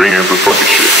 Bring in the the funky shit.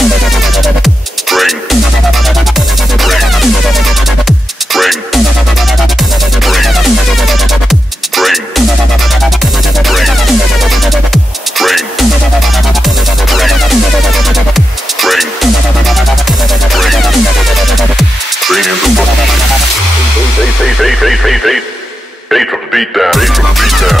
Hey from beat down. Hey from beat down.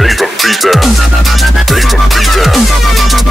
Hey from beat down. Hey from beat down.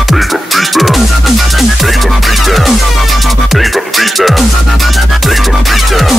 Hey from beat down. Hey from beat down. Hey from beat down.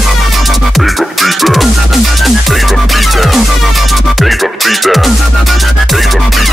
Hey from beat down. Hey from beat down. Hey from beat beat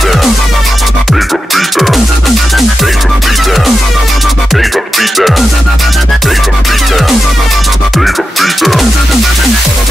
down.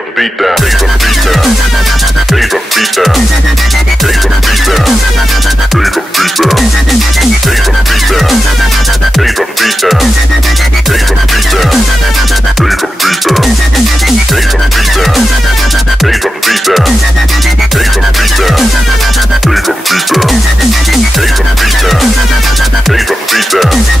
Take the beat down.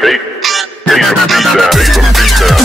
Hey, hey, from the beat down. Hey, from the beat down.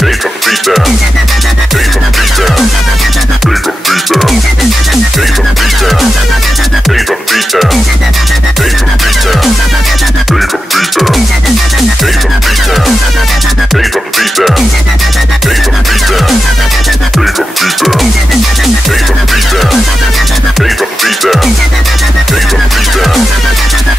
Hey, from the beat down.